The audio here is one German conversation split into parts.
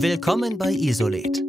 Willkommen bei Isolet.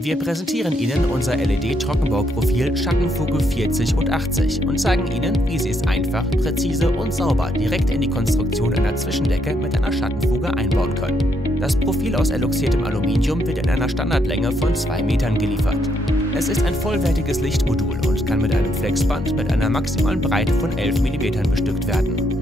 Wir präsentieren Ihnen unser LED-Trockenbauprofil Schattenfuge 40 und 80 und zeigen Ihnen, wie Sie es einfach, präzise und sauber direkt in die Konstruktion einer Zwischendecke mit einer Schattenfuge einbauen können. Das Profil aus eluxiertem Aluminium wird in einer Standardlänge von 2 Metern geliefert. Es ist ein vollwertiges Lichtmodul und kann mit einem Flexband mit einer maximalen Breite von 11 mm bestückt werden.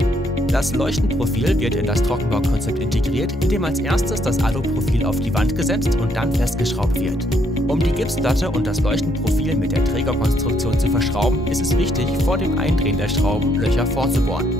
Das Leuchtenprofil wird in das Trockenbaukonzept integriert, indem als erstes das Aluprofil auf die Wand gesetzt und dann festgeschraubt wird. Um die Gipsplatte und das Leuchtenprofil mit der Trägerkonstruktion zu verschrauben, ist es wichtig, vor dem Eindrehen der Schrauben Löcher vorzubohren.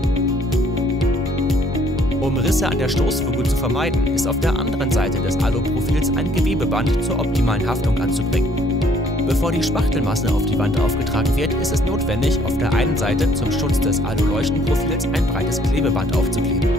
Um Risse an der Stoßfuge zu vermeiden, ist auf der anderen Seite des Aluprofils ein Gewebeband zur optimalen Haftung anzubringen. Bevor die Spachtelmasse auf die Wand aufgetragen wird, ist es notwendig, auf der einen Seite zum Schutz des Alu-Leuchtenprofils ein breites Klebeband aufzukleben.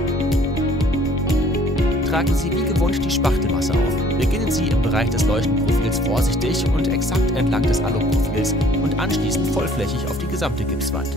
Tragen Sie wie gewünscht die Spachtelmasse auf. Beginnen Sie im Bereich des Leuchtenprofils vorsichtig und exakt entlang des Aluprofils und anschließend vollflächig auf die gesamte Gipswand.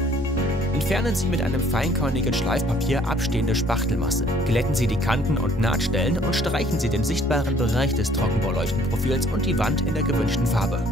Entfernen Sie mit einem feinkörnigen Schleifpapier abstehende Spachtelmasse. Glätten Sie die Kanten und Nahtstellen und streichen Sie den sichtbaren Bereich des Trockenbauleuchtenprofils und die Wand in der gewünschten Farbe.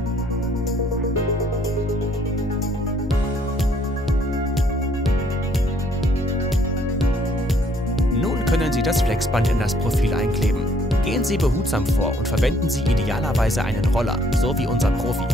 Sie das Flexband in das Profil einkleben. Gehen Sie behutsam vor und verwenden Sie idealerweise einen Roller, so wie unser Profi.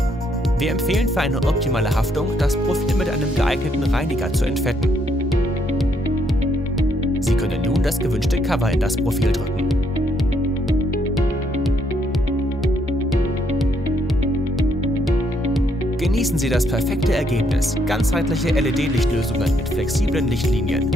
Wir empfehlen für eine optimale Haftung, das Profil mit einem geeigneten Reiniger zu entfetten. Sie können nun das gewünschte Cover in das Profil drücken. Genießen Sie das perfekte Ergebnis, ganzheitliche LED-Lichtlösungen mit flexiblen Lichtlinien.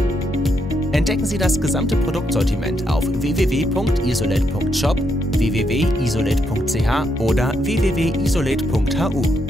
Entdecken Sie das gesamte Produktsortiment auf www.isolet.shop, www.isolet.ch oder www.isolet.hu.